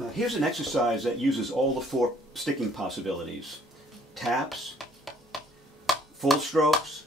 Uh, here's an exercise that uses all the four sticking possibilities. Taps, full strokes,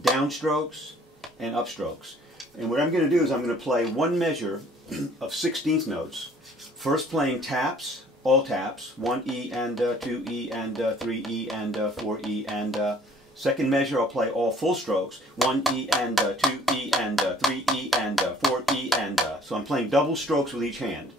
downstrokes, and upstrokes. And what I'm going to do is I'm going to play one measure of 16th notes. First playing taps, all taps, 1E and uh, 2E and uh, 3E and uh, 4E and uh, second measure I'll play all full strokes, 1E and 2E uh, and 3E and 4E uh, and so I'm playing double strokes with each hand.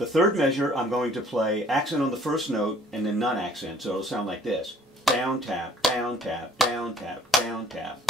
The third measure, I'm going to play accent on the first note and then non-accent, so it'll sound like this. Down, tap, down, tap, down, tap, down, tap.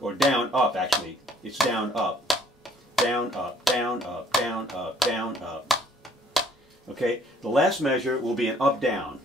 Or down, up, actually. It's down, up. Down, up, down, up, down, up, down, up. Okay, the last measure will be an up, down.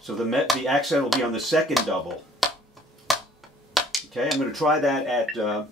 So the, the accent will be on the second double. Okay, I'm going to try that at uh,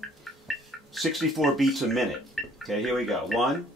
64 beats a minute. Okay, here we go. One,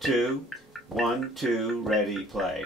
two, one, two, ready, play.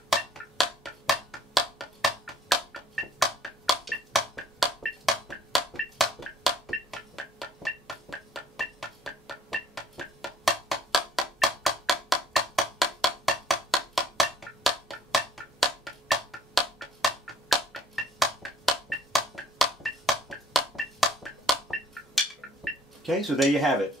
Okay, so there you have it.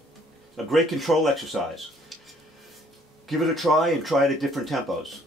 A great control exercise. Give it a try and try it at different tempos.